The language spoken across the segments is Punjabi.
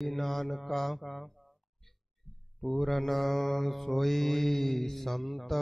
ਨਾਨਕਾ, ਪੂਰਨ ਸੋਈ ਸੰਤ।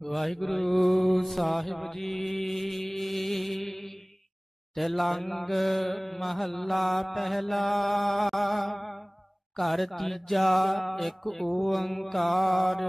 ਵਾਹਿਗੁਰੂ ਸਾਹਿਬ ਜੀ, ਤੇਲੰਗ ਮਹੱਲਾ ਪਹਿਲਾ, ਘਰ ਤੀਜਾ ਇੱਕ ਓੰਕਾਰ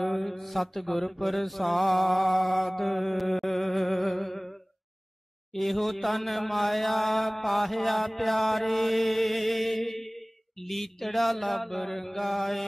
ਸਤਿਗੁਰ ਪ੍ਰਸਾਦ। ਇਹੋ ਤਨ ਮਾਇਆ ਪਾਹਿਆ ਪਿਆਰੇ ਲੀਤੜਾ ਲਬ ਰੰਗਾਏ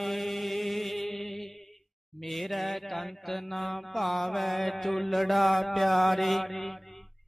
ਮੇਰਾ ਕੰਤ ਨਾ ਭਾਵੈ ਚੁਲੜਾ ਪਿਆਰੇ,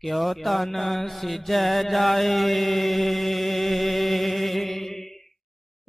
ਕਿਉ ਤਨ ਸਿਜੈ ਜਾਏ।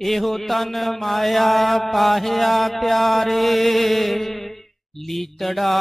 ਇਹੋ ਤਨ ਮਾਇਆ ਪਾਹਿਆ ਪਿਆਰੇ ਲੀਤੜਾ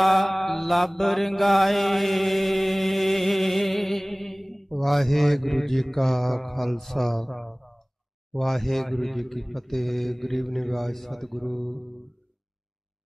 ਲਬ ਰੰਗਾਏ ਵਾਹਿਗੁਰੂ ਜੀ ਕਾ ਖਾਲਸਾ। ਵਾਹਿਗੁਰੂ ਜੀ ਕੀ ਫਤਿਹ। ਗਰੀਬ ਨਿਵਾਜ ਸਤਿਗੁਰੂ।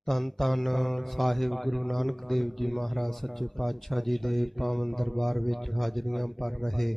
ਤਨ ਤਨ ਸਾਹਿਬ ਗੁਰੂ ਨਾਨਕ ਦੇਵ ਜੀ ਮਹਾਰਾਜ ਸੱਚੇ ਪਾਤਸ਼ਾਹ ਜੀ ਦੇ ਪਾਵਨ ਦਰਬਾਰ ਵਿੱਚ ਹਾਜ਼ਰੀਆਂ ਭਰ ਰਹੇ।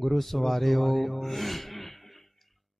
ਗੁਰੂ ਸਵਾਰਿਓ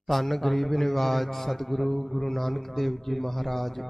ਧੰਨ ਗਰੀਬ ਨਿਵਾਜ ਸਤਿਗੁਰੂ ਗੁਰੂ ਨਾਨਕ ਦੇਵ ਜੀ ਮਹਾਰਾਜ।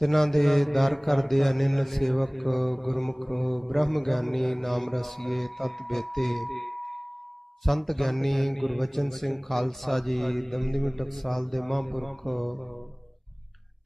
ਤਿਨਾਂ ਦੇ ਦਰ ਕਰਦੇ ਅਨਿਲ ਸੇਵਕ, ਗੁਰਮੁਖ, ਬ੍ਰਹਮ ਗਿਆਨੀ ਨਾਮ ਰਸੀਏ, ਤਤ ਬੇਤੇ। ਸੰਤ ਗਿਆਨੀ ਗੁਰਵਚਨ ਸਿੰਘ ਖਾਲਸਾ ਜੀ, ਦਮਦਮੀ ਟਕਸਾਲ ਦੇ ਮਹਾਂਪੁਰਖ।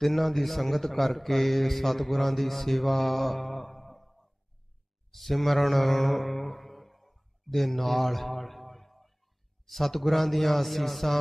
ਤਿੰਨਾਂ ਦੀ ਸੰਗਤ ਕਰਕੇ ਸਤਿਗੁਰਾਂ ਦੀ ਸੇਵਾ, ਸਿਮਰਨ ਦੇ ਨਾਲ। ਸਤਿਗੁਰਾਂ ਦੀਆਂ ਅਸੀਸਾਂ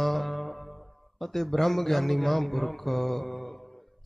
ਅਤੇ ਬ੍ਰਹਮ ਗਿਆਨੀ ਮਹਾਂਪੁਰਖ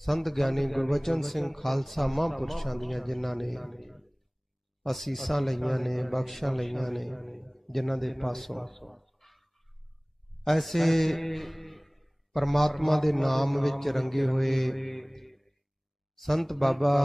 ਸੰਤ ਗਿਆਨੀ ਗੁਰਵਚਨ ਸਿੰਘ ਖਾਲਸਾ ਮਹਾਂਪੁਰਸ਼ਾਂ ਦੀਆਂ ਜਿਨ੍ਹਾਂ ਨੇ ਅਸੀਸਾਂ ਲਈਆਂ ਨੇ, ਬਖਸ਼ਾਂ ਲਈਆਂ ਨੇ, ਜਿਨ੍ਹਾਂ ਦੇ ਪਾਸੋਂ। ਐਸੇ ਪਰਮਾਤਮਾ ਦੇ ਨਾਮ ਵਿੱਚ ਰੰਗੇ ਹੋਏ ਸੰਤ ਬਾਬਾ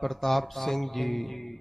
ਪ੍ਰਤਾਪ ਸਿੰਘ ਜੀ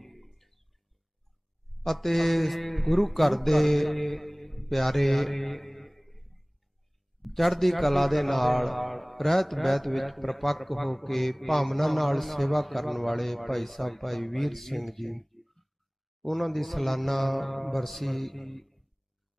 ਅਤੇ ਗੁਰੂ ਘਰ ਦੇ ਪਿਆਰੇ ਚੜ੍ਹਦੀ ਕਲਾ ਦੇ ਨਾਲ ਰਹਿਤ ਬਹਿਤ ਵਿੱਚ ਪ੍ਰਪੱਕ ਹੋ ਕੇ ਭਾਵਨਾ ਨਾਲ ਸੇਵਾ ਕਰਨ ਵਾਲੇ ਭਾਈ ਸਾਹਿਬ, ਭਾਈ ਵੀਰ ਸਿੰਘ ਜੀ। ਉਹਨਾਂ ਦੀ ਸਾਲਾਨਾ ਬਰਸੀ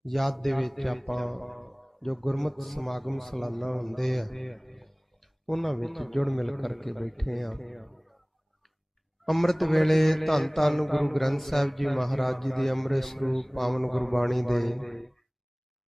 ਯਾਦ ਦੇ ਵਿੱਚ ਆਪਾਂ ਜੋ ਗੁਰਮਤ ਸਮਾਗਮ ਸਾਲਾਨਾ ਹੁੰਦੇ ਆ, ਉਹਨਾਂ ਵਿੱਚ ਜੁੜ ਮਿਲ ਕਰਕੇ ਬੈਠੇ ਆ। ਅੰਮ੍ਰਿਤ ਵੇਲੇ ਧੰਨ ਧੰਨ ਗੁਰੂ ਗ੍ਰੰਥ ਸਾਹਿਬ ਜੀ ਮਹਾਰਾਜ ਜੀ ਦੇ ਅੰਮ੍ਰਿਤ ਸਰੂਪ ਪਾਵਨ ਗੁਰਬਾਣੀ ਦੇ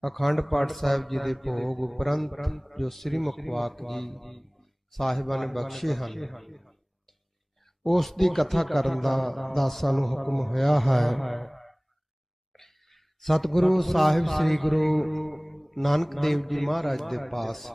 ਅਖੰਡ ਪਾਠ ਸਾਹਿਬ ਜੀ ਦੇ ਭੋਗ ਉਪਰੰਤ ਜੋ ਸ੍ਰੀ ਮੁਖਵਾਕ ਜੀ ਸਾਹਿਬਾਂ ਬਖਸ਼ੇ ਹਨ, ਉਸ ਦੀ ਕਥਾ ਕਰਨ ਦਾ ਦਾਸਾਂ ਨੂੰ ਹੁਕਮ ਹੋਇਆ ਹੈ। ਸਤਿਗੁਰੂ ਸਾਹਿਬ ਸ੍ਰੀ ਗੁਰੂ ਨਾਨਕ ਦੇਵ ਜੀ ਮਹਾਰਾਜ ਦੇ ਪਾਸ।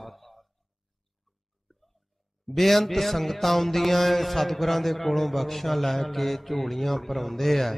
ਬੇਅੰਤ ਸੰਗਤਾਂ ਆਉਂਦੀਆਂ ਸਤਿਗੁਰਾਂ ਦੇ ਕੋਲੋਂ ਬਖਸ਼ਾਂ ਲੈ ਕੇ ਝੋਲੀਆਂ ਭਰਾਉਂਦੇ ਐ।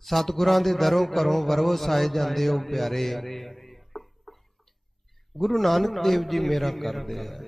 ਸਤਿਗੁਰਾਂ ਦੇ ਦਰੋਂ ਘਰੋਂ ਵਰੋ ਸਾਏ ਜਾਂਦੇ ਹੋ ਪਿਆਰੇ। ਗੁਰੂ ਨਾਨਕ ਦੇਵ ਜੀ ਮੇਰਾ ਕਰਦੇ ਆ।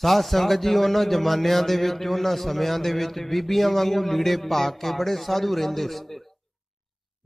ਸਾਧ ਸੰਗਤ ਜੀ, ਉਹਨਾਂ ਜ਼ਮਾਨਿਆਂ ਦੇ ਵਿੱਚ, ਉਹਨਾਂ ਸਮਿਆਂ ਦੇ ਵਿੱਚ ਬੀਬੀਆਂ ਵਾਂਗੂ ਲੀੜੇ ਪਾ ਕੇ ਬੜੇ ਸਾਧੂ ਰਹਿੰਦੇ ਸੀ।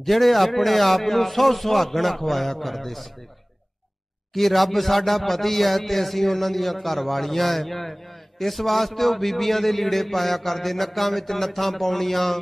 ਜਿਹੜੇ ਆਪਣੇ ਆਪ ਨੂੰ ਸੌ ਸੁਹਾਗਣ ਖਵਾਇਆ ਕਰਦੇ ਸੀ। ਕਿ ਰੱਬ ਸਾਡਾ ਪਤੀ ਹੈ ਤੇ ਅਸੀਂ ਉਹਨਾਂ ਦੀਆਂ ਘਰ ਵਾਲੀਆਂ ਐ ਇਸ ਵਾਸਤੇ ਉਹ ਬੀਬੀਆਂ ਦੇ ਲੀੜੇ ਪਾਇਆ ਕਰਦੇ, ਨੱਕਾਂ ਵਿੱਚ ਨੱਥਾਂ ਪਾਉਣੀਆਂ,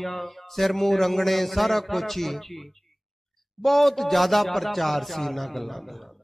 ਸਿਰ ਮੂੰਹ ਰੰਗਣੇ, ਸਾਰਾ ਕੁਝ ਹੀ। ਬਹੁਤ ਜ਼ਿਆਦਾ ਪ੍ਰਚਾਰ ਸੀ ਇਹਨਾਂ ਗੱਲਾਂ ਦਾ।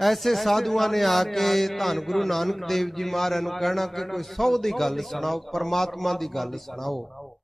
ਐਸੇ ਸਾਧੂਆਂ ਨੇ ਆ ਕੇ ਧੰਨ ਗੁਰੂ ਨਾਨਕ ਦੇਵ ਜੀ ਮਹਾਰਾਜ ਨੂੰ ਕਹਿਣਾ ਕਿ ਕੋਈ ਸੌ ਦੀ ਗੱਲ ਸੁਣਾਓ, ਪਰਮਾਤਮਾ ਦੀ ਗੱਲ ਸੁਣਾਓ।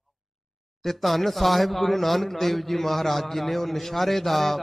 ਤੇ ਧੰਨ ਸਾਹਿਬ ਗੁਰੂ ਨਾਨਕ ਦੇਵ ਜੀ ਮਹਾਰਾਜ ਜੀ ਨੇ ਉਹ ਨਿਸ਼ਾਰੇ ਦਾ,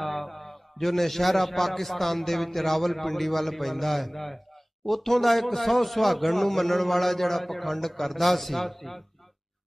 ਜੋ ਨਸ਼ਹਿਰਾ ਪਾਕਿਸਤਾਨ ਦੇ ਵਿੱਚ ਰਾਵਲਪਿੰਡੀ ਵੱਲ ਪੈਂਦਾ ਹੈ ਉੱਥੋਂ ਦਾ ਇੱਕ ਸੌ ਸੁਹਾਗਣ ਨੂੰ ਮੰਨਣ ਵਾਲਾ ਜਿਹੜਾ ਪਖੰਡ ਕਰਦਾ ਸੀ।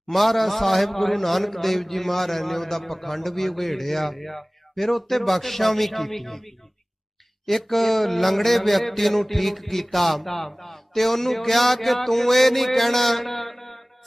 ਮਹਾਰਾਜ ਸਾਹਿਬ ਗੁਰੂ ਨਾਨਕ ਦੇਵ ਜੀ ਮਹਾਰਾਜ ਨੇ ਉਹਦਾ ਪਖੰਡ ਵੀ ਉਘੇੜਿਆ, ਫਿਰ ਉੱਤੇ ਬਖਸ਼ਾਂ ਵੀ ਕੀਤੀਆਂ। ਇੱਕ ਲੰਗੜੇ ਵਿਅਕਤੀ ਨੂੰ ਠੀਕ ਕੀਤਾ ਤੇ ਉਹਨੂੰ ਕਿਹਾ ਕਿ ਤੂੰ ਇਹ ਨਹੀਂ ਕਹਿਣਾ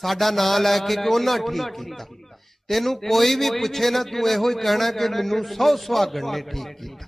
ਸਾਡਾ ਨਾਂ ਲੈ ਕੇ ਕਿ ਉਹਨਾਂ ਠੀਕ ਕੀਤਾ। ਤੈਨੂੰ ਕੋਈ ਵੀ ਪੁੱਛੇ ਨਾ, ਤੂੰ ਇਹੋ ਹੀ ਕਹਿਣਾ ਕਿ ਮੈਨੂੰ ਸੌ ਸੁਹਾਗਣ ਨੇ ਠੀਕ ਕੀਤਾ।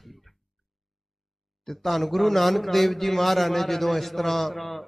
ਤੇ ਧੰਨ ਗੁਰੂ ਨਾਨਕ ਦੇਵ ਜੀ ਮਹਾਰਾਜ ਨੇ ਜਦੋਂ ਇਸ ਤਰ੍ਹਾਂ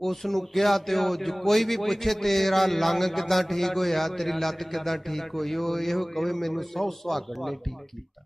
ਉਸ ਨੂੰ ਕਿਹਾ ਤੇ ਉਹ ਜੇ ਕੋਈ ਵੀ ਪੁੱਛੇ ਤੇਰਾ ਲੰਗ ਕਿਦਾਂ ਠੀਕ ਹੋਇਆ ਤੇਰੀ ਲੱਤ ਕਿਦਾਂ ਠੀਕ ਹੋਈ ਉਹ ਇਹੋ ਕਹੇ ਮੈਨੂੰ ਸੌ ਸੁਹਾਗਣ ਨੇ ਠੀਕ ਕੀਤਾ।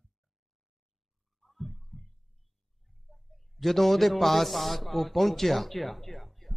ਜਦੋਂ ਉਹਦੇ ਪਾਸ ਉਹ ਪਹੁੰਚਿਆ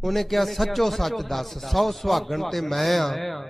ਉਹਨੇ ਕਿਹਾ ਸੱਚੋ ਸੱਚ ਦੱਸ ਸੌ ਸੁਹਾਗਣ ਤੇ ਮੈਂ ਆ।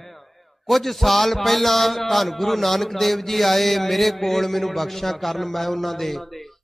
ਕੁਝ ਸਾਲ ਪਹਿਲਾਂ ਧੰਨ ਗੁਰੂ ਨਾਨਕ ਦੇਵ ਜੀ ਆਏ ਮੇਰੇ ਕੋਲ ਮੈਨੂੰ ਬਖਸ਼ਾ ਕਰਨ ਮੈਂ ਉਹਨਾਂ ਦੇ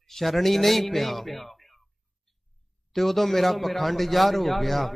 ਸ਼ਰਣੀ ਨਹੀਂ ਪਿਆ। ਤੇ ਉਦੋਂ ਮੇਰਾ ਪਖੰਡ ਜ਼ਾਹਰ ਹੋ ਗਿਆ।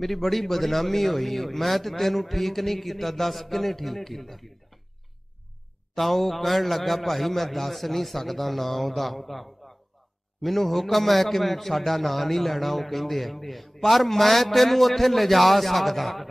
ਮੇਰੀ ਬੜੀ ਬਦਨਾਮੀ ਹੋਈ। ਮੈਂ ਤੇ ਤੈਨੂੰ ਠੀਕ ਨਹੀਂ ਕੀਤਾ ਦੱਸ ਕਿਨੇ ਠੀਕ ਕੀਤਾ? ਤਾਂ ਉਹ ਕਹਿਣ ਲੱਗਾ ਭਾਈ ਮੈਂ ਦੱਸ ਨਹੀਂ ਸਕਦਾ ਨਾਂ ਉਹਦਾ। ਮੈਨੂੰ ਹੁਕਮ ਹੈ ਕਿ ਸਾਡਾ ਨਾਂ ਨਹੀਂ ਲੈਣਾ ਉਹ ਕਹਿੰਦੇ ਆ। ਪਰ ਮੈਂ ਤੈਨੂੰ ਉੱਥੇ ਲਿਜਾ ਸਕਦਾ।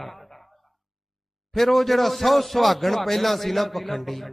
ਫਿਰ ਉਹ ਜਿਹੜਾ ਸੌ ਸੁਹਾਗਣ ਪਹਿਲਾਂ ਸੀ ਨਾ ਪਖੰਡੀ।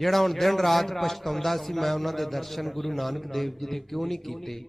ਜਿਹੜਾ ਹੁਣ ਦਿਨ ਰਾਤ ਪਛਤਾਉਂਦਾ ਸੀ ਮੈਂ ਉਹਨਾਂ ਦੇ ਦਰਸ਼ਨ ਗੁਰੂ ਨਾਨਕ ਦੇਵ ਜੀ ਦੇ ਕਿਉਂ ਨਹੀਂ ਕੀਤੇ?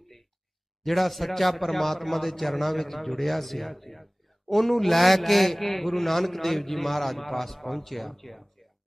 ਜਿਹੜਾ ਸੱਚਾ ਪਰਮਾਤਮਾ ਦੇ ਚਰਨਾਂ ਵਿੱਚ ਜੁੜਿਆ ਸੀ ਉਹਨੂੰ ਲੈ ਕੇ ਗੁਰੂ ਨਾਨਕ ਦੇਵ ਜੀ ਮਹਾਰਾਜ ਪਾਸ ਪਹੁੰਚਿਆ।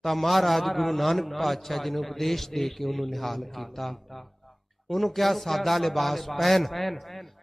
ਤਾਂ ਮਹਾਰਾਜ ਗੁਰੂ ਨਾਨਕ ਪਾਤਸ਼ਾਹ ਜੀ ਨੇ ਉਪਦੇਸ਼ ਦੇ ਕੇ ਉਹਨੂੰ ਨਿਹਾਲ ਕੀਤਾ। ਉਹਨੂੰ ਕਿਹਾ ਸਾਦਾ ਲਿਬਾਸ ਪਹਿਨ।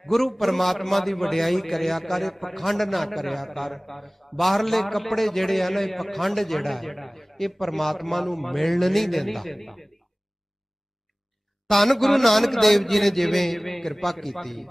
ਗੁਰੂ ਪਰਮਾਤਮਾ ਦੀ ਵਡਿਆਈ ਕਰਿਆ ਕਰ ਇਹ ਪਖੰਡ ਨਾ ਕਰਿਆ ਕਰ। ਬਾਹਰਲੇ ਕੱਪੜੇ ਜਿਹੜੇ ਆ ਨਾ ਇਹ ਪਖੰਡ ਜਿਹੜਾ ਇਹ ਪਰਮਾਤਮਾ ਨੂੰ ਮਿਲਣ ਨਹੀਂ ਦਿੰਦਾ। ਧੰਨ ਗੁਰੂ ਨਾਨਕ ਦੇਵ ਜੀ ਨੇ ਜਿਵੇਂ ਕਿਰਪਾ ਕੀਤੀ।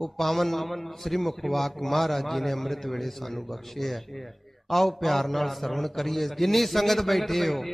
ਉਹ ਪਾਵਨ ਸ੍ਰੀ ਮੁਖਵਾਕ ਮਹਾਰਾਜ ਜੀ ਨੇ ਅੰਮ੍ਰਿਤ ਵੇਲੇ ਸਾਨੂੰ ਬਖਸ਼ੇ ਹੈ। ਆਓ ਪਿਆਰ ਨਾਲ ਸਰਵਣ ਕਰੀਏ। ਜਿੰਨੀ ਸੰਗਤ ਬੈਠੇ ਹੋ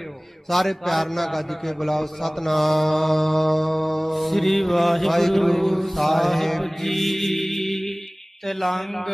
ਸਾਰੇ ਪਿਆਰ ਨਾਲ ਗੱਜ ਕੇ ਬੁਲਾਓ। ਸਤਨਾਮ। ਸ੍ਰੀ ਵਾਹਿਗੁਰੂ ਸਾਹਿਬ ਜੀ। ਤਿਲੰਗ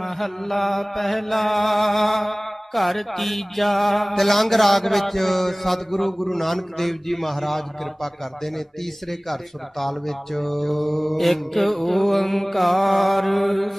ਮਹੱਲਾ ਪਹਿਲਾ। ਘਰ ਤੀਜਾ। ਤਿਲੰਗ ਰਾਗ ਵਿੱਚ ਸਤਿਗੁਰੂ ਗੁਰੂ ਨਾਨਕ ਦੇਵ ਜੀ ਮਹਾਰਾਜ ਕਿਰਪਾ ਕਰਦੇ ਨੇ ਤੀਸਰੇ ਘਰ ਸੁਰਤਾਲ ਵਿੱਚ। ਇੱਕ ਓੰਕਾਰ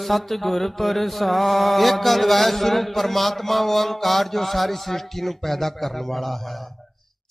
ਸਤਿਗੁਰ ਪ੍ਰਸਾਦ। ਇੱਕ ਅਦਵੈ ਸਰੂਪ ਪਰਮਾਤਮਾ ਓੰਕਾਰ ਜੋ ਸਾਰੀ ਸ੍ਰਿਸ਼ਟੀ ਨੂੰ ਪੈਦਾ ਕਰਨ ਵਾਲਾ ਹੈ।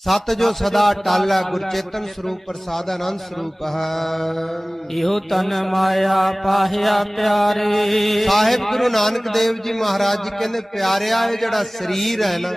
ਸਤ ਜੋ ਸਦਾ ਟਲ ਹੈ ਗੁਰਚੇਤਨ ਸਰੂਪ ਪ੍ਰਸਾਦ ਆਨੰਦ ਸਰੂਪ ਹੈ। ਇਹੋ ਤਨ ਮਾਇਆ ਪਾਹਿਆ ਪਿਆਰੇ। ਸਾਹਿਬ ਗੁਰੂ ਨਾਨਕ ਦੇਵ ਜੀ ਮਹਾਰਾਜ ਜੀ ਕਹਿੰਦੇ ਪਿਆਰਿਆ ਇਹ ਜਿਹੜਾ ਸਰੀਰ ਹੈ ਨਾ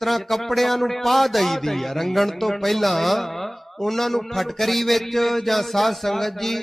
ਤਰ੍ਹਾਂ ਕੱਪੜਿਆਂ ਨੂੰ ਪਾ ਦਈਦੀ ਆ ਰੰਗਣ ਤੋਂ ਪਹਿਲਾਂ ਉਹਨਾਂ ਨੂੰ ਫਟਕਰੀ ਵਿੱਚ ਜਾਂ ਸਾਧ ਸੰਗਤ ਜੀ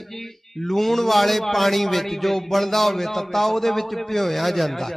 ਲੂਣ ਵਾਲੇ ਪਾਣੀ ਵਿੱਚ ਜੋ ਉਬਲਦਾ ਹੋਵੇ ਤੱਤਾ ਉਹਦੇ ਵਿੱਚ ਭਿਓਇਆ ਜਾਂਦਾ।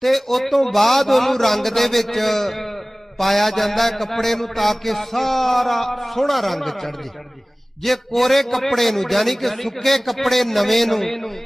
ਤੇ ਉਸ ਤੋਂ ਬਾਅਦ ਉਹਨੂੰ ਰੰਗ ਦੇ ਵਿੱਚ ਪਾਇਆ ਜਾਂਦਾ ਕੱਪੜੇ ਨੂੰ ਤਾਂ ਕਿ ਸਾਰਾ ਸੋਹਣਾ ਰੰਗ ਚੜ ਜੇ। ਜੇ ਕੋਰੇ ਕੱਪੜੇ ਨੂੰ, ਯਾਨੀ ਕਿ ਸੁੱਕੇ ਕੱਪੜੇ ਨਵੇਂ ਨੂੰ,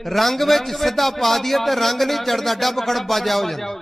ਰੰਗ ਵਿੱਚ ਸਿੱਧਾ ਪਾ ਦਈਏ ਤੇ ਰੰਗ ਨਹੀਂ ਚੜਦਾ ਡੱਬ ਖੜਬਾ ਜਾ ਹੋ ਜਾਂਦਾ।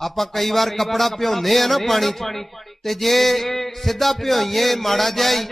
ਆਪਾਂ ਕਈ ਵਾਰ ਕੱਪੜਾ ਭਿਉਂਦੇ ਆ ਨਾ ਪਾਣੀ 'ਚ, ਤੇ ਜੇ ਸਿੱਧਾ ਭਿਓਈਏ ਮਾੜਾ ਜਿਹਾ ਹੀ,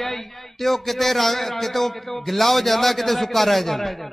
ਤੇ ਉਹ ਕਿਤੇ ਰੰਗ, ਕਿਤੋਂ ਗਿੱਲਾ ਹੋ ਜਾਂਦਾ, ਕਿਤੇ ਸੁੱਕਾ ਰਹਿ ਜਾਂਦਾ।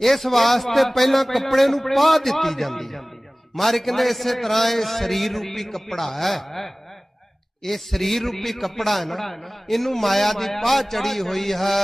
ਇਸ ਵਾਸਤੇ ਪਹਿਲਾਂ ਕੱਪੜੇ ਨੂੰ ਪਾ ਦਿੱਤੀ ਜਾਂਦੀ ਹੈ। ਮਾਰੇ ਕਹਿੰਦੇ ਇਸੇ ਤਰ੍ਹਾਂ ਇਹ ਸਰੀਰ ਰੂਪੀ ਕੱਪੜਾ ਹੈ। ਇਹ ਸਰੀਰ ਰੂਪੀ ਕੱਪੜਾ ਹੈ ਨਾ। ਇਹਨੂੰ ਮਾਇਆ ਦੀ ਪਾਹ ਚੜੀ ਹੋਈ ਹੈ।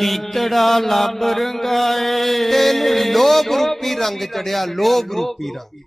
ਲੀਤੜਾ ਲੱਭ ਰੰਗਾਏ। ਤੇ ਇਹਨੂੰ ਲੋਭ ਰੂਪੀ ਰੰਗ ਚੜਿਆ ਲੋਭ ਰੂਪੀ ਰੰਗ।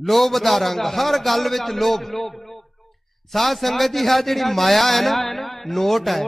ਲੋਭ ਦਾ ਰੰਗ ਹਰ ਗੱਲ ਵਿੱਚ ਲੋਭ। ਸਾਧ ਸੰਗਤ ਜੀ ਹੈ ਜਿਹੜੀ ਮਾਇਆ ਹੈ ਨਾ ਨੋਟ ਹੈ।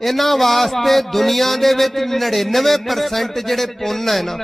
ਇਹਨਾਂ ਵਾਸਤੇ ਦੁਨੀਆ ਦੇ ਵਿੱਚ 99% ਜਿਹੜੇ ਪੁੰਨ ਹੈ ਨਾ।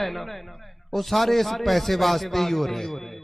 ਉਹ ਸਾਰੇ ਇਸ ਪੈਸੇ ਵਾਸਤੇ ਹੀ ਹੋ ਰਹੇ।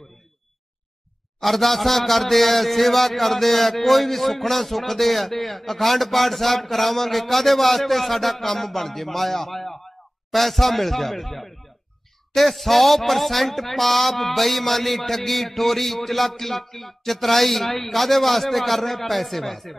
ਅਰਦਾਸਾਂ ਕਰਦੇ ਆ ਸੇਵਾ ਕਰਦੇ ਆ ਕੋਈ ਵੀ ਸੁਖਣਾ ਸੁਖਦੇ ਆ ਅਖੰਡ ਪਾਠ ਸਾਹਿਬ ਕਰਾਵਾਂਗੇ ਕਾਦੇ ਵਾਸਤੇ ਸਾਡਾ ਕੰਮ ਬਣ ਜੇ ਮਾਇਆ? ਪੈਸਾ ਮਿਲ ਜਾਵੇ ਤੇ 100% ਪਾਪ ਬੇਈਮਾਨੀ ਠੱਗੀ ਠੋਰੀ ਚਲਾਕੀ ਚਤਰਾਈ ਕਾਦੇ ਵਾਸਤੇ ਕਰ ਰਹੇ ਪੈਸੇ ਵਾਸਤੇ?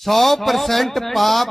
100% ਪਾਪ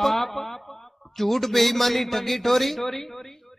ਝੂਠ ਬੇਈਮਾਨੀ ਠੱਗੀ ਠੋਰੀ।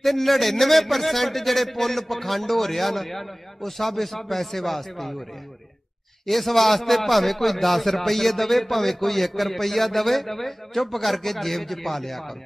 ਤੇ 99% ਜਿਹੜੇ ਪੁੰਨ ਪਖੰਡ ਹੋ ਰਿਹਾ ਨਾ ਉਹ ਸਭ ਇਸ ਪੈਸੇ ਵਾਸਤੇ ਹੀ ਹੋ ਰਿਹਾ ਇਸ ਵਾਸਤੇ ਭਾਵੇਂ ਕੋਈ 10 ਰੁਪਏ ਦਵੇ ਭਾਵੇਂ ਕੋਈ 1 ਰੁਪਈਆ ਦਵੇ ਚੁੱਪ ਕਰਕੇ ਜੇਬ 'ਚ ਪਾ ਲਿਆ ਕਰੋ।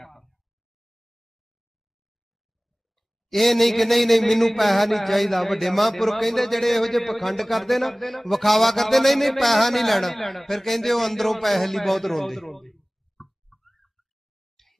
ਇਹ ਨਹੀਂ ਕਿ ਨਹੀਂ ਨਹੀਂ ਮੈਨੂੰ ਪੈਸਾ ਨਹੀਂ ਚਾਹੀਦਾ। ਵੱਡੇ ਮਹਾਂਪੁਰਖ ਕਹਿੰਦੇ ਜਿਹੜੇ ਇਹੋ ਜਿਹੇ ਪਖੰਡ ਕਰਦੇ ਨਾ ਵਿਖਾਵਾ ਕਰਦੇ ਨਹੀਂ ਨਹੀਂ ਪੈਸਾ ਨਹੀਂ ਲੈਣਾ। ਫਿਰ ਕਹਿੰਦੇ ਉਹ ਅੰਦਰੋਂ ਪੈਸੇ ਲਈ ਬਹੁਤ ਰੋਂਦੇ।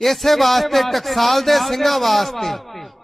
ਇਸੇ ਵਾਸਤੇ ਟਕਸਾਲ ਦੇ ਸਿੰਘਾਂ ਵਾਸਤੇ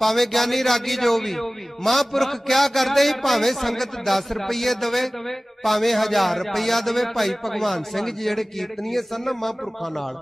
ਭਾਵੇਂ ਗਿਆਨੀ ਰਾਗੀ ਜੋ ਵੀ ਮਹਾਂਪੁਰਖ ਕਿਆ ਕਰਦੇ ਸੀ ਭਾਵੇਂ ਸੰਗਤ 10 ਰੁਪਏ ਦੇਵੇ ਭਾਵੇਂ 1000 ਰੁਪਇਆ ਦੇਵੇ ਭਾਈ ਭਗਵਾਨ ਸਿੰਘ ਜੀ ਜਿਹੜੇ ਕੀਰਤਨੀਏ ਸਨ ਨਾ ਮਹਾਂਪੁਰਖਾਂ ਨਾਲ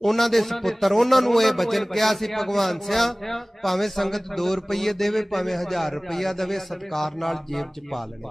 ਉਹਨਾਂ ਦੇ ਸੁਪੁੱਤਰ ਉਹਨਾਂ ਨੂੰ ਇਹ ਬਚਨ ਕਿਹਾ ਸੀ ਭਗਵਾਨ ਸਿਆ ਭਾਵੇਂ ਸੰਗਤ 2 ਰੁਪਏ ਦੇਵੇ ਭਾਵੇਂ 1000 ਰੁਪਇਆ ਦੇਵੇ ਸਤਕਾਰ ਨਾਲ ਜੇਬ 'ਚ ਪਾ ਲੈਣੇ।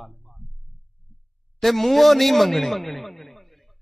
ਤੇ ਮੂੰਹੋਂ ਨਹੀਂ ਮੰਗਣੇ।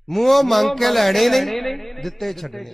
ਮੂੰਹੋਂ ਮੰਗ ਕੇ ਲੈਣੇ ਨਹੀਂ ਦਿੱਤੇ ਛੱਡਣੇ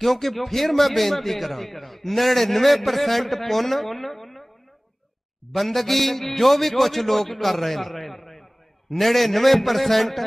ਕਿਉਂਕਿ ਫਿਰ ਮੈਂ ਬੇਨਤੀ ਕਰਾਂ। 99% ਪੁੰਨ ਬੰਦਗੀ ਜੋ ਵੀ ਕੁਝ ਲੋਕ ਕਰ ਰਹੇ ਨੇ। 99%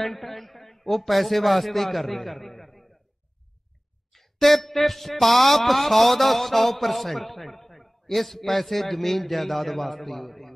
ਉਹ ਪੈਸੇ ਵਾਸਤੇ ਹੀ ਕਰ ਰਹੇ ਨੇ। ਤੇ ਪਾਪ 100 ਦਾ 100% ਇਸ ਪੈਸੇ ਜ਼ਮੀਨ ਜਾਇਦਾਦ ਵਾਸਤੇ ਹੀ ਹੋ ਰਿਹਾ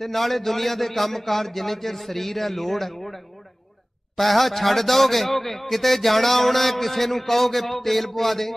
ਤੇ ਨਾਲੇ ਦੁਨੀਆ ਦੇ ਕੰਮਕਾਰ ਜਿੰਨੇ ਚਿਰ ਸਰੀਰ ਹੈ ਲੋੜ ਹੈ। ਪੈਸਾ ਛੱਡ ਦੋਗੇ ਕਿਤੇ ਜਾਣਾ ਆਉਣਾ ਕਿਸੇ ਨੂੰ ਕਹੋਗੇ ਤੇਲ ਪਵਾ ਦੇ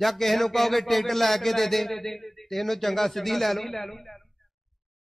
ਜਾਂ ਕਿਸੇ ਨੂੰ ਕਹੋਗੇ ਟਿਕਟ ਲੈ ਕੇ ਦੇ ਦੇ ਤੇ ਇਹਨੂੰ ਚੰਗਾ ਸਿੱਧੀ ਲੈ ਲਓ।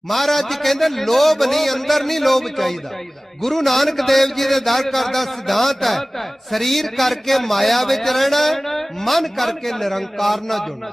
ਮਹਾਰਾਜ ਜੀ ਕਹਿੰਦੇ ਲੋਭ ਨਹੀਂ ਅੰਦਰ ਨਹੀਂ ਲੋਭ ਚਾਹੀਦਾ। ਗੁਰੂ ਨਾਨਕ ਦੇਵ ਜੀ ਦੇ ਦਰ ਕਰ ਦਾ ਸਿਧਾਂਤ ਹੈ ਸਰੀਰ ਕਰਕੇ ਮਾਇਆ ਵਿੱਚ ਰਹਿਣਾ ਮਨ ਕਰਕੇ ਨਿਰੰਕਾਰ ਨਾਲ ਜੁੜਨਾ।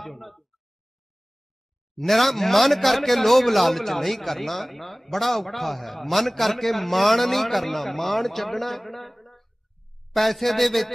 ਨਿਰਾ ਮਨ ਕਰਕੇ ਲੋਭ ਲਾਲਚ ਨਹੀਂ ਕਰਨਾ ਬੜਾ ਔਖਾ ਹੈ। ਮਨ ਕਰਕੇ ਮਾਣ ਨਹੀਂ ਕਰਨਾ ਮਾਣ ਛੱਡਣਾ ਪੈਸੇ ਦੇ ਵਿੱਚ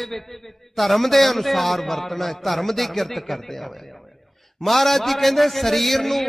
ਧਰਮ ਦੇ ਅਨੁਸਾਰ ਵਰਤਣਾ ਧਰਮ ਦੀ ਕਿਰਤ ਕਰਦੇ ਹੋਇਆ ਮਹਾਰਾਜ ਜੀ ਕਹਿੰਦੇ ਸਰੀਰ ਨੂੰ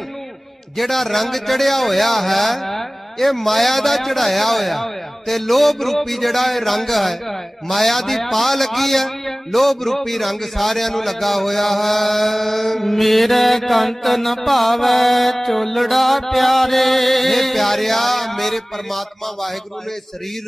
ਜਿਹੜਾ ਰੰਗ ਚੜਿਆ ਹੋਇਆ ਹੈ ਇਹ ਮਾਇਆ ਦਾ ਚੜਾਇਆ ਹੋਇਆ। ਤੇ ਲੋਭ ਰੂਪੀ ਜਿਹੜਾ ਇਹ ਰੰਗ ਹੈ ਮਾਇਆ ਦੀ ਪਾ ਲੱਗੀ ਹੈ। ਲੋਭ ਰੂਪੀ ਰੰਗ ਸਾਰਿਆਂ ਨੂੰ ਲੱਗਾ ਹੋਇਆ ਹੈ। ਮੇਰੇ ਕੰਤ ਨ ਭਾਵੈ ਚੋਲੜਾ ਪਿਆਰੇ। ਇਹ ਪਿਆਰਿਆ ਮੇਰੇ ਪਰਮਾਤਮਾ ਵਾਹਿਗੁਰੂ ਨੇ ਸਰੀਰ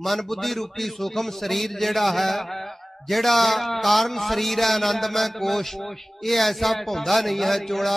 ਮਨ ਬੁੱਧੀ ਰੂਪੀ ਸੁਖਮ ਸਰੀਰ ਜਿਹੜਾ ਹੈ ਜਿਹੜਾ ਕਾਰਨ ਸਰੀਰ ਹੈ ਆਨੰਦਮੈ ਕੋਸ਼। ਇਹ ਐਸਾ ਭੌਂਦਾ ਨਹੀਂ ਹੈ ਚੋਲਾ।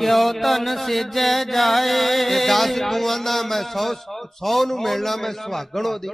ਕਿਉ ਤਨ ਸਿਜੈ ਤੇ ਜਾਏ ਦਸ ਤੂੰ ਆਂਦਾ ਮੈਂ 100 100 ਨੂੰ ਮਿਲਣਾ ਮੈਂ ਸੁਹਾਗਣ ਉਹਦੀ।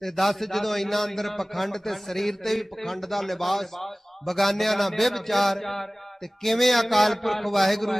ਤੇ 10 ਜਦੋਂ ਇੰਨਾ ਅੰਦਰ ਪਖੰਡ ਤੇ ਸਰੀਰ ਤੇ ਵੀ ਪਖੰਡ ਦਾ ਲਿਬਾਸ ਬਗਾਨਿਆਂ ਨਾਲ ਬੇਵਿਚਾਰ ਤੇ ਕਿਵੇਂ ਅਕਾਲ ਪੁਰਖ ਵਾਹਿਗੁਰੂ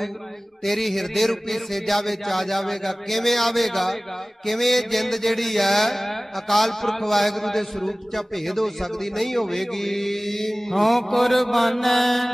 ਤੇਰੀ ਹਿਰਦੇ ਰੂਪੀ ਸੇਜਾ ਵਿੱਚ ਆ ਜਾਵੇਗਾ? ਕਿਵੇਂ ਆਵੇਗਾ? ਕਿਵੇਂ ਇਹ ਜਿੰਦ ਜਿਹੜੀ ਹੈ ਅਕਾਲ ਪੁਰਖ ਵਾਹਿਗੁਰੂ ਦੇ ਸਰੂਪ ਚ ਭੇਦ ਹੋ ਸਕਦੀ ਨਹੀਂ ਹੋਵੇਗੀ। ਹਉ ਕੁਰਬਾਨ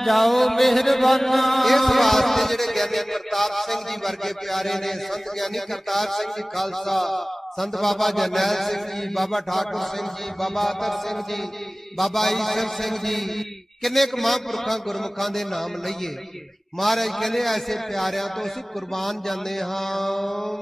ਜਾਓ ਮਿਹਰਬਾਨਾ। ਇਸ ਵਾਸਤੇ ਜਿਹੜੇ ਗਿਆਨੀ ਕਰਤਾਰ ਸਿੰਘ ਜੀ ਵਰਗੇ ਪਿਆਰੇ ਨੇ ਸੰਤ ਗਿਆਨੀ ਕਰਤਾਰ ਸਿੰਘ ਜੀ ਖਾਲਸਾ ਸੰਤ ਬਾਬਾ ਜਰਨੈਲ ਸਿੰਘ ਜੀ ਬਾਬਾ ਠਾਕੁਰ ਸਿੰਘ ਜੀ ਬਾਬਾ ਅਤਰ ਸਿੰਘ ਜੀ ਬਾਬਾ ਈਸ਼ਰ ਸਿੰਘ ਜੀ। ਕਿੰਨੇ ਕੁ ਮਹਾਂਪੁਰਖਾਂ ਗੁਰਮੁਖਾਂ ਦੇ ਨਾਮ ਲਈਏ। ਮਹਾਰਾਜ ਕਹਿੰਦੇ ਐਸੇ ਪਿਆਰਿਆਂ ਤੋਂ ਅਸੀਂ ਕੁਰਬਾਨ ਜਾਂਦੇ ਹਾਂ।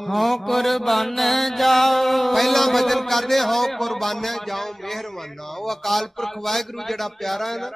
ਹਉ ਕੁਰਬਾਨ ਜਾਓ। ਪਹਿਲਾ ਵਚਨ ਕਰਦੇ ਹਾਂ ਕੁਰਬਾਨਿਆ ਜਾਓ ਮਿਹਰਬਾਨਾ। ਉਹ ਅਕਾਲ ਪੁਰਖ ਵਾਹਿਗੁਰੂ ਜਿਹੜਾ ਪਿਆਰਾ ਹੈ ਨਾ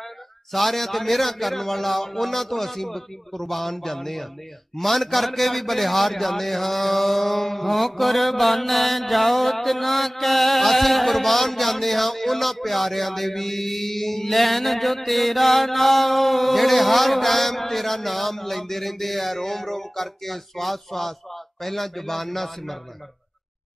ਸਾਰਿਆਂ ਤੇ ਮਿਹਰਾਂ ਕਰਨ ਵਾਲਾ ਉਹਨਾਂ ਤੋਂ ਅਸੀਂ ਕੁਰਬਾਨ ਜਾਂਦੇ ਹਾਂ। ਮਨ ਕਰਕੇ ਵੀ ਬਲਿਹਾਰ ਜਾਂਦੇ ਹਾਂ। ਹਉ ਕੁਰਬਾਨ ਜਾਓ ਤਿਨਾ ਅਸੀਂ ਕੈ ਕੁਰਬਾਨ ਜਾਂਦੇ ਹਾਂ ਉਹਨਾਂ ਪਿਆਰਿਆਂ ਦੇ ਵੀ। ਲੈਨ ਜੋ ਤੇਰਾ ਨਾਉ ਜਿਹੜੇ ਹਰ ਟਾਈਮ ਤੇਰਾ ਨਾਮ ਲੈਂਦੇ ਰਹਿੰਦੇ ਆ ਰੋਮ ਰੋਮ ਕਰਕੇ ਸਵਾਸ ਸਵਾਸ ਪਹਿਲਾਂ ਜ਼ੁਬਾਨ ਨਾਲ ਸਿਮਰਨਾ।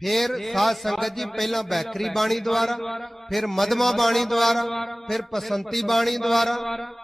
ਫਿਰ ਸਾਧ ਸੰਗਤ ਜੀ ਪਹਿਲਾਂ ਬੈਕਰੀ ਬਾਣੀ ਦੁਆਰਾ ਫਿਰ ਮਦਮਾ ਬਾਣੀ ਦੁਆਰਾ ਫਿਰ ਪਸੰਤੀ ਬਾਣੀ ਦੁਆਰਾ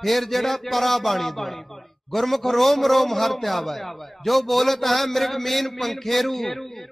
ਫਿਰ ਜਿਹੜਾ ਪਰਾ ਬਾਣੀ ਦੁਆਰਾ। ਗੁਰਮੁਖ ਰੋਮ ਰੋਮ ਹਰ ਧਿਆਵੈ। ਜੋ ਬੋਲਤ ਹੈ ਮਿਰਗ ਮੀਨ ਪੰਖੇਰੂ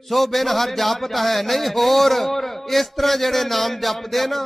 ਸੋ ਬਿਨ ਹਰ ਜਾਪਤ ਹੈ ਨਹੀਂ ਹੋਰ। ਇਸ ਤਰ੍ਹਾਂ ਜਿਹੜੇ ਨਾਮ ਜਪਦੇ ਨਾ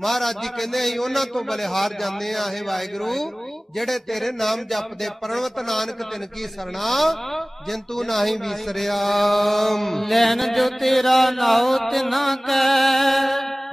ਮਹਾਰਾਜ ਜੀ ਕਹਿੰਦੇ ਅਸੀਂ ਉਹਨਾਂ ਤੋਂ ਬਲਿਹਾਰ ਜਾਂਦੇ ਆ ਇਹ ਵਾਹਿਗੁਰੂ ਜਿਹੜੇ ਤੇਰੇ ਨਾਮ ਜਪਦੇ ਪ੍ਰਣਵਤ ਨਾਨਕ ਤਿਨ ਕੀ ਸਰਣਾ ਜੰਤੂ ਨਾਹੀ ਵਿਸਰਿਆ। ਲੈਨ ਜੋ ਤੇਰਾ ਨਾਉ ਤਿਨਾ ਕੈ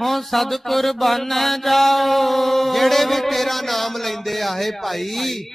ਹਉ ਸਦ ਕੁਰਬਾਨ ਜਾਓ। ਜਿਹੜੇ ਵੀ ਤੇਰਾ ਨਾਮ ਲੈਂਦੇ ਆਏ ਭਾਈ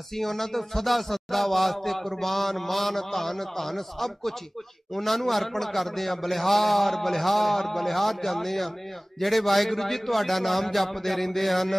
ਅਸੀਂ ਉਹਨਾਂ ਤੋਂ ਸਦਾ ਸਦਾ ਵਾਸਤੇ ਕੁਰਬਾਨ ਮਾਨ ਧਨ ਧਨ ਸਭ ਕੁਝ ਉਹਨਾਂ ਨੂੰ ਅਰਪਣ ਕਰਦੇ ਆ ਬਲਿਹਾਰ ਬਲਿਹਾਰ ਬਲਿਹਾਰ ਜਾਂਦੇ ਆ ਜਿਹੜੇ ਵਾਹਿਗੁਰੂ ਜੀ ਤੁਹਾਡਾ ਨਾਮ ਜਪਦੇ ਰਹਿੰਦੇ ਹਨ।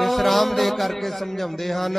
ਵਿਸਰਾਮ ਦੇ ਕਰਕੇ ਸਮਝਾਉਂਦੇ ਹਨ।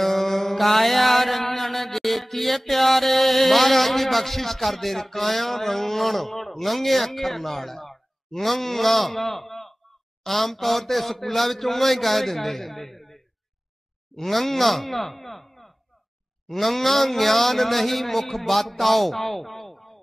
ਕਾਇਆ ਰੰਗਣ ਦੇਖੀਏ ਪਿਆਰੇ। ਮਹਾਰਾਜ ਜੀ ਬਖਸ਼ਿਸ਼ ਕਰਦੇ ਕਾਇਆ ਰੰਗਣ ਨੰਗੇ ਅੱਖਰ ਨਾਲ। ਨੰਗਾ। ਆਮ ਤੌਰ ਤੇ ਸਕੂਲਾਂ ਵਿੱਚ ਉਂਗਾ ਹੀ ਕਹਿ ਦਿੰਦੇ ਆ। ਨੰਗਾ। ਨੰਗਾ ਗਿਆਨ ਨਹੀਂ ਮੁਖ ਬਾਤਾਓ।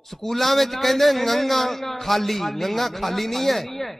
ਸਕੂਲਾਂ ਵਿੱਚ ਕਹਿੰਦੇ ਨੰਗਾ ਖਾਲੀ। ਨੰਗਾ ਖਾਲੀ ਨਹੀਂ ਹੈ।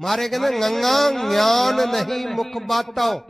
ਮਾਰੇ ਕਹਿੰਦੇ ਨੰਗਾ ਗਿਆਨ ਨਹੀਂ ਮੁਖ ਬਾਤਾਓ।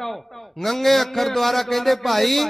ਨੰਗੇ ਅੱਖਰ ਦੁਆਰਾ ਕਹਿੰਦੇ ਭਾਈ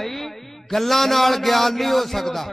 ਗੱਲਾਂ ਨਾਲ ਗਿਆਨ ਨਹੀਂ ਹੋ ਸਕਦਾ।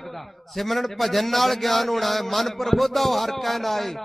ਸਿਮਰਨ ਭਜਨ ਨਾਲ ਗਿਆਨ ਹੋਣਾ ਹੈ। ਮਨ ਪ੍ਰਬੋਧਾ ਹਰ ਕੈ ਨਾਏ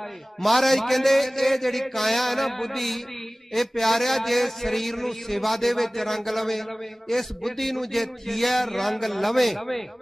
ਮਹਾਰਾਜ ਕਹਿੰਦੇ ਇਹ ਜਿਹੜੀ ਕਾਇਆ ਹੈ ਨਾ ਬੁੱਧੀ। ਇਹ ਪਿਆਰਿਆ ਜੇ ਸਰੀਰ ਨੂੰ ਸੇਵਾ ਦੇ ਵਿੱਚ ਰੰਗ ਲਵੇ ਇਸ ਬੁੱਧੀ ਨੂੰ ਜੇ ਥੀਏ ਰੰਗ ਲਵੇ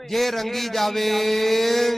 ਜੇ ਰੰਗੀ ਜਾਵੇ।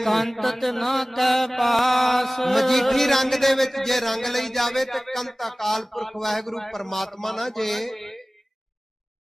ਕੰਤਤ ਨਾ ਕੈ ਪਾਸ। ਮਜੀਠੀ ਰੰਗ ਦੇ ਵਿੱਚ ਜੇ ਰੰਗ ਲਈ ਜਾਵੇ ਤੇ ਕੰਤ ਅਕਾਲ ਪੁਰਖ ਵਾਹਿਗੁਰੂ ਪਰਮਾਤਮਾ ਨਾ ਜੇ।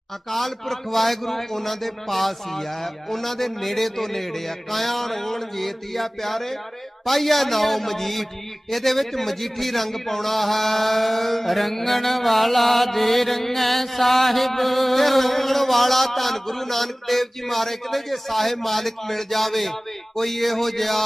ਅਕਾਲ ਪੁਰਖ ਵਾਹਿਗੁਰੂ ਉਹਨਾਂ ਦੇ ਪਾਸ ਹੀ ਆ ਉਹਨਾਂ ਦੇ ਨੇੜੇ ਤੋਂ ਨੇੜੇ ਆ। ਕਾਇਆ ਰੰਗਣ ਜੇਤੀ ਆ ਪਿਆਰੇ। ਪਾਈਆ ਨਾਉ ਮਜੀਠ। ਇਹਦੇ ਵਿੱਚ ਮਜੀਠੀ ਰੰਗ ਪਾਉਣਾ ਹੈ। ਰੰਗਣ ਵਾਲਾ ਦੇ ਰੰਗੈ ਸਾਹਿਬ। ਤੇ ਰੰਗਣ ਵਾਲਾ ਧੰਨ ਗੁਰੂ ਨਾਨਕ ਦੇਵ ਜੀ ਮਾਰੇ ਕਹਿੰਦੇ ਜੇ ਸਾਹਿਬ ਮਾਲਿਕ ਮਿਲ ਜਾਵੇ ਕੋਈ ਇਹੋ ਜਿਹਾ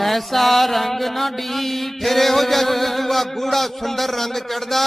ਐਸਾ ਰੰਗ ਨਾ ਡੀਠ। ਫਿਰ ਇਹੋ ਜਿਹਾ ਜੁਆ ਗੂੜਾ ਸੁੰਦਰ ਰੰਗ ਚੜਦਾ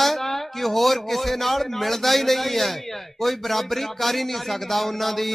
ਕਿ ਹੋਰ ਕਿਸੇ ਨਾਲ ਮਿਲਦਾ ਹੀ ਨਹੀਂ ਹੈ। ਕੋਈ ਬਰਾਬਰੀ ਕਰ ਹੀ ਨਹੀਂ ਸਕਦਾ ਉਹਨਾਂ ਦੀ।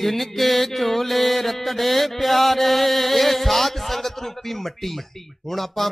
ਜਿਨ ਕੇ ਚੋਲੇ ਰਤੜੇ ਪਿਆਰੇ। ਇਹ ਸਾਧ ਸੰਗਤ ਰੂਪੀ ਮਿੱਟੀ। ਹੁਣ ਆਪਾਂ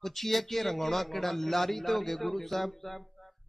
ਪੁੱਛੀਏ ਕਿ ਰੰਗਾਉਣਾ ਕਿਹੜਾ ਲਾਰੀ ਤੇ ਹੋ ਗਏ ਗੁਰੂ ਸਾਹਿਬ?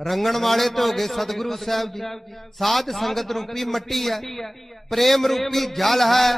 ਰੰਗਣ ਵਾਲੇ ਤੇ ਹੋ ਗਏ ਸਤਿਗੁਰੂ ਸਾਹਿਬ ਜੀ। ਸਾਧ ਸੰਗਤ ਰੂਪੀ ਮਿੱਟੀ ਹੈ। ਪ੍ਰੇਮ ਰੂਪੀ ਜਲ ਹੈ।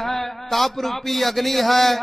ਤਪ ਰੂਪੀ ਅਗਨੀ ਹੈ।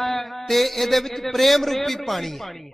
ਤੇ ਇਹਦੇ ਵਿੱਚ ਪ੍ਰੇਮ ਰੂਪੀ ਪਾਣੀ ਹੈ।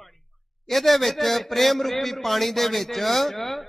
ਇਹਦੇ ਵਿੱਚ ਪ੍ਰੇਮ ਰੂਪੀ ਪਾਣੀ ਦੇ ਵਿੱਚ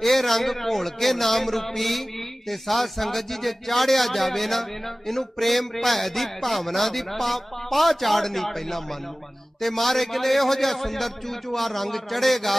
ਇਹ ਰੰਗ ਘੋਲ ਕੇ ਨਾਮ ਰੂਪੀ ਤੇ ਸਾਧ ਸੰਗਤ ਜੀ ਜੇ ਚਾੜਿਆ ਜਾਵੇ ਨਾ ਇਹਨੂੰ ਪ੍ਰੇਮ ਭੈ ਦੀ ਭਾਵਨਾ ਦੀ ਪਾ ਚਾੜਨੀ ਪਹਿਲਾਂ ਮਨ ਨੂੰ। ਤੇ ਮਾਰੇ ਕਿਲੇ ਇਹੋ ਜਿਹਾ ਸੁੰਦਰ ਚੂਚੂਆ ਰੰਗ ਚੜੇਗਾ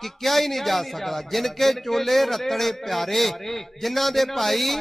ਕਿ ਕਿਹਾ ਹੀ ਨਹੀਂ ਜਾ ਸਕਦਾ। ਜਿਨ ਕੇ ਚੋਲੇ ਰਤੜੇ ਪਿਆਰੇ ਜਿਨ੍ਹਾਂ ਦੇ ਭਾਈ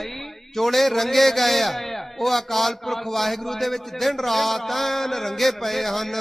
ਚੋਲੇ ਰੰਗੇ ਗਏ ਆ। ਉਹ ਅਕਾਲ ਪੁਰਖ ਵਾਹਿਗੁਰੂ ਦੇ ਵਿੱਚ ਦਿਨ ਰਾਤ ਐਨ ਰੰਗੇ ਪਏ ਹਨ।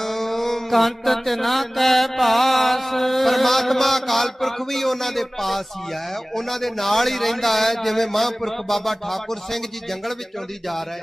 ਕੰਤ ਤਿਨਾ ਕੈ ਪਾਸ। ਪਰਮਾਤਮਾ ਅਕਾਲ ਪੁਰਖ ਵੀ ਉਹਨਾਂ ਦੇ ਪਾਸ ਹੀ ਹੈ। ਉਹਨਾਂ ਦੇ ਨਾਲ ਹੀ ਰਹਿੰਦਾ ਹੈ ਜਿਵੇਂ ਮਹਾਂਪੁਰਖ ਬਾਬਾ ਠਾਕੁਰ ਸਿੰਘ ਜੀ ਜੰਗਲ ਵਿੱਚੋਂ ਦੀ ਜਾ ਰਹੇ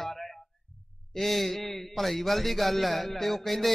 ਇਹ ਭਲਾਈਵਾਲ ਦੀ ਗੱਲ ਹੈ ਤੇ ਉਹ ਕਹਿੰਦੇ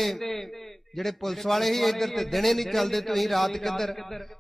ਜਿਹੜੇ ਪੁਲਿਸ ਵਾਲੇ ਹੀ ਇੱਧਰ ਤੇ ਦਿਨੇ ਨਹੀਂ ਚੱਲਦੇ ਤੁਸੀਂ ਰਾਤ ਕਿੱਧਰ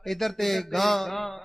ਇੱਧਰ ਤੇ ਗਾਂ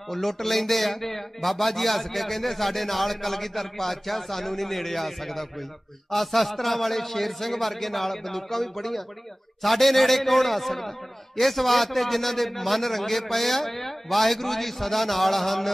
ਉਹ ਲੁੱਟ ਲੈਂਦੇ ਆ। ਬਾਬਾ ਜੀ ਹੱਸ ਕੇ ਕਹਿੰਦੇ ਸਾਡੇ ਨਾਲ ਕਲਗੀਧਰ ਪਾਤਸ਼ਾਹ ਸਾਨੂੰ ਨਹੀਂ ਨੇੜੇ ਆ ਸਕਦਾ ਕੋਈ। ਆ ਸ਼ਸਤਰਾਂ ਵਾਲੇ ਸ਼ੇਰ ਸਿੰਘ ਵਰਗੇ ਨਾਲ ਬੰਦੂਕਾਂ ਵੀ ਪੜੀਆਂ ਸਾਡੇ ਨੇੜੇ ਕੌਣ ਆ ਸਕਦਾ? ਇਸ ਵਾਸਤੇ ਜਿਨ੍ਹਾਂ ਦੇ ਮਨ ਰੰਗੇ ਪਏ ਆ ਵਾਹਿਗੁਰੂ ਜੀ ਸਦਾ ਨਾਲ ਹਨ।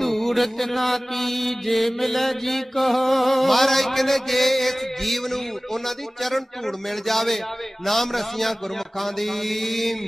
ਧੂੜ ਤਿਨਾ ਕੀ ਜੇ ਮਿਲ ਜੀ ਕਹੋ। ਮਹਾਰਾਜ ਕਹਿੰਦੇ ਜੇ ਇਸ ਜੀਵ ਨੂੰ ਉਹਨਾਂ ਦੀ ਚਰਨ ਧੂੜ ਮਿਲ ਜਾਵੇ ਨਾਮ ਰਸੀਆਂ ਗੁਰਮੁਖਾਂ ਦੀ।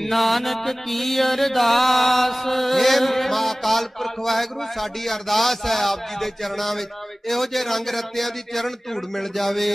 ਨਾਨਕ ਕੀ ਅਰਦਾਸ। ਇਹ ਮਾ ਅਕਾਲ ਪੁਰਖ ਵਾਹਿਗੁਰੂ ਸਾਡੀ ਅਰਦਾਸ ਹੈ ਆਪ ਜੀ ਦੇ ਚਰਨਾਂ ਵਿੱਚ। ਇਹੋ ਜਿਹੇ ਰੰਗ ਰਤਿਆਂ ਦੀ ਚਰਨ ਧੂੜ ਮਿਲ ਜਾਵੇ।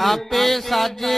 ਆਪੇ ਸਾਜੇ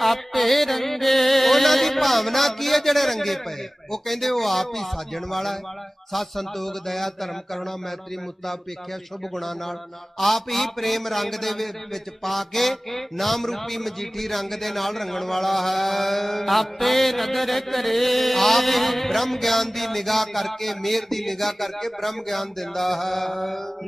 ਆਪੇ ਰੰਗੇ। ਉਹਨਾਂ ਦੀ ਭਾਵਨਾ ਕੀ ਹੈ ਜਿਹੜੇ ਰੰਗੇ ਪਏ? ਉਹ ਕਹਿੰਦੇ ਉਹ ਆਪ ਹੀ ਸਾਜਣ ਵਾਲਾ ਹੈ। ਸਤ ਸੰਤੋਖ ਦਇਆ ਧਰਮ ਕਰੁਣਾ ਮੈਤਰੀ ਮੁੱਤਾ ਪੇਖਿਆ ਸ਼ੁਭ ਗੁਣਾ ਨਾਲ ਆਪ ਹੀ ਪ੍ਰੇਮ ਰੰਗ ਦੇ ਵਿੱਚ ਪਾ ਕੇ ਨਾਮ ਰੂਪੀ ਮਜੀਠੀ ਰੰਗ ਦੇ ਨਾਲ ਰੰਗਣ ਵਾਲਾ ਹੈ। ਆਪੇ ਨਦਰ ਕਰੇ। ਆਪ ਹੀ ਬ੍ਰਹਮ ਗਿਆਨ ਦੀ ਨਿਗਾਹ ਕਰਕੇ ਮੇਰ ਦੀ ਨਿਗਾਹ ਕਰਕੇ ਬ੍ਰਹਮ ਗਿਆਨ ਦਿੰਦਾ ਹੈ।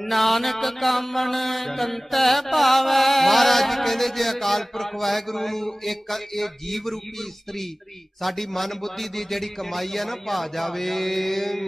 ਨਾਨਕ ਕਾਮਣ ਕੰਤੈ ਪਾਵੈ ਮਹਾਰਾਜ ਜੀ ਕਹਿੰਦੇ ਜੇ ਅਕਾਲ ਪੁਰਖ ਵਾਹਿਗੁਰੂ ਨੂੰ ਇੱਕ ਇਹ ਜੀਵ ਰੂਪੀ ਇਸਤਰੀ ਸਾਡੀ ਮਨ ਬੁੱਧੀ ਦੀ ਜਿਹੜੀ ਕਮਾਈ ਆ ਨਾ ਭਾ ਜਾਵੇ।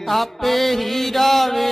ਆਪੇ ਹੀ ਰਾਵੇ।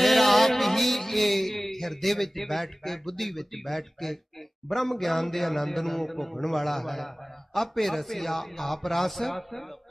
ਫਿਰ ਆਪ ਹੀ ਇਹ ਹਿਰਦੇ ਵਿੱਚ ਬੈਠ ਕੇ ਬੁੱਧੀ ਵਿੱਚ ਬੈਠ ਕੇ ਬ੍ਰਹਮ ਗਿਆਨ ਦੇ ਆਨੰਦ ਨੂੰ ਉਹ ਭੋਗਣ ਵਾਲਾ ਹੈ। ਆਪੇ ਰਸੀਆ ਆਪ ਰਸ,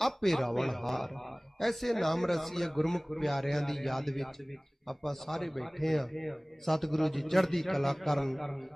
ਆਪੇ ਰਾਵਣ ਹਾਰ। ਐਸੇ ਨਾਮ ਰਸੀਏ ਗੁਰਮੁਖ ਪਿਆਰਿਆਂ ਦੀ ਯਾਦ ਵਿੱਚ ਆਪਾਂ ਸਾਰੇ ਬੈਠੇ ਆ ਸਤਿਗੁਰੂ ਜੀ ਚੜ੍ਹਦੀ ਕਲਾ ਕਰਨ,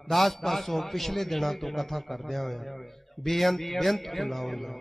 ਦਾਸ ਪਾਸੋਂ ਪਿਛਲੇ ਦਿਨਾਂ ਤੋਂ ਕਥਾ ਕਰਦਿਆਂ ਹੋਇਆ। ਬੇਅੰਤ ਬੇਅੰਤ ਭੁਲਾਉਣਾ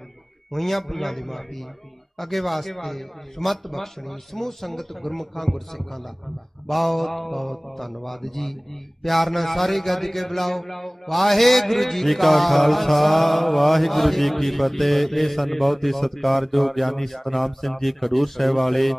ਹੋਈਆਂ ਭੁੱਲਾਂ ਦੀ ਮਾਫੀ। ਅੱਗੇ ਵਾਸਤੇ ਸਮਤ ਬਖਸ਼ਣੀ ਸਮੂਹ ਸੰਗਤ ਗੁਰਮੁਖਾਂ ਗੁਰਸਿੱਖਾਂ ਦਾ। ਬਹੁਤ ਬਹੁਤ ਧੰਨਵਾਦ ਜੀ। ਪਿਆਰ ਨਾਲ ਸਾਰੇ ਗੱਜ ਕੇ ਬੁਲਾਓ। ਵਾਹਿਗੁਰੂ ਜੀ ਕਾ ਖਾਲਸਾ। ਵਾਹਿਗੁਰੂ ਜੀ ਕੀ ਫਤਿਹ। ਇਹ ਸਨ ਬਹੁਤ ਹੀ ਸਤਿਕਾਰਯੋਗ ਗਿਆਨੀ ਸਤਨਾਮ ਸਿੰਘ ਜੀ ਖਡੂਰ ਸਾਹਿਬ ਵਾਲੇ।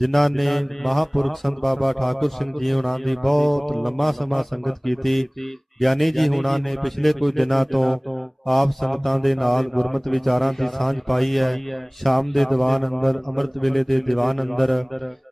ਜਿਨ੍ਹਾਂ ਨੇ ਮਹਾਪੁਰਖ ਸੰਤ ਬਾਬਾ ਠਾਕੁਰ ਸਿੰਘ ਜੀ ਹੁਣਾਂ ਦੀ ਬਹੁਤ ਲੰਮਾ ਸਮਾਂ ਸੰਗਤ ਕੀਤੀ। ਗਿਆਨੀ ਜੀ ਹੁਣਾਂ ਨੇ ਪਿਛਲੇ ਕੁਝ ਦਿਨਾਂ ਤੋਂ ਆਪ ਸੰਗਤਾਂ ਦੇ ਨਾਲ ਗੁਰਮਤ ਵਿਚਾਰਾਂ ਦੀ ਸਾਂਝ ਪਾਈ ਹੈ। ਸ਼ਾਮ ਦੇ ਦੀਵਾਨ ਅੰਦਰ ਅੰਮ੍ਰਿਤ ਵੇਲੇ ਦੇ ਦੀਵਾਨ ਅੰਦਰ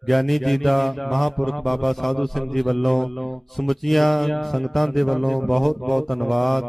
ਗਿਆਨੀ ਜੀ ਦਾ ਮਹਾਪੁਰਖ ਬਾਬਾ ਸਾਧੂ ਸਿੰਘ ਜੀ ਵੱਲੋਂ ਸਮੁੱਚੀਆਂ ਸੰਗਤਾਂ ਦੇ ਵੱਲੋਂ ਬਹੁਤ ਬਹੁਤ ਧੰਨਵਾਦ।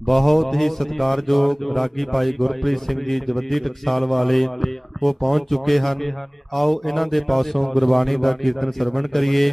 ਬਹੁਤ ਹੀ ਸਤਿਕਾਰਯੋਗ ਰਾਗੀ ਭਾਈ ਗੁਰਪ੍ਰੀਤ ਸਿੰਘ ਜੀ ਜਵੱਦੀ ਟਕਸਾਲ ਵਾਲੇ ਉਹ ਪਹੁੰਚ ਚੁੱਕੇ ਹਨ। ਆਓ ਇਹਨਾਂ ਦੇ ਪਾਸੋਂ ਗੁਰਬਾਣੀ ਦਾ ਕੀਰਤਨ ਸਰਵਣ ਕਰੀਏ।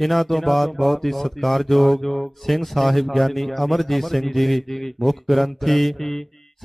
ਇਹਨਾਂ ਤੋਂ ਬਾਅਦ ਬਹੁਤ ਹੀ ਸਤਿਕਾਰਯੋਗ ਸਿੰਘ ਸਾਹਿਬ ਗਿਆਨੀ ਅਮਰਜੀਤ ਸਿੰਘ ਜੀ ਮੁੱਖ ਗ੍ਰੰਥੀ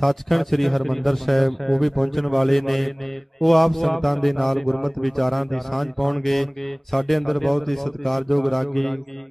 ਸੱਚਖੰਡ ਸ੍ਰੀ ਹਰਮੰਦਰ ਸਾਹਿਬ ਉਹ ਵੀ ਪਹੁੰਚਣ ਵਾਲੇ ਨੇ। ਉਹ ਆਪ ਸੰਗਤਾਂ ਦੇ ਨਾਲ ਗੁਰਮਤ ਵਿਚਾਰਾਂ ਦੀ ਸਾਂਝ ਪਾਉਣਗੇ। ਸਾਡੇ ਅੰਦਰ ਬਹੁਤ ਹੀ ਸਤਿਕਾਰਯੋਗ ਰਾਗੀ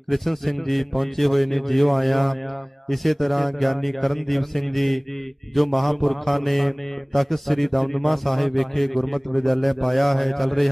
ਕ੍ਰਿਸ਼ਨ ਸਿੰਘ ਜੀ ਪਹੁੰਚੇ ਹੋਏ ਨੇ ਜਿਉ ਆਇਆ। ਇਸੇ ਤਰ੍ਹਾਂ ਗਿਆਨੀ ਕਰਨਦੀਪ ਸਿੰਘ ਜੀ ਜੋ ਮਹਾਪੁਰਖਾਂ ਨੇ ਤਖਤ ਸ੍ਰੀ ਦਮਦਮਾ ਸਾਹਿਬ ਵਿਖੇ ਗੁਰਮਤ ਵਿਦਿਆਲਿਆ ਪਾਇਆ ਹੈ ਚੱਲ ਰਿਹਾ